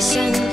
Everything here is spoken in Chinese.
想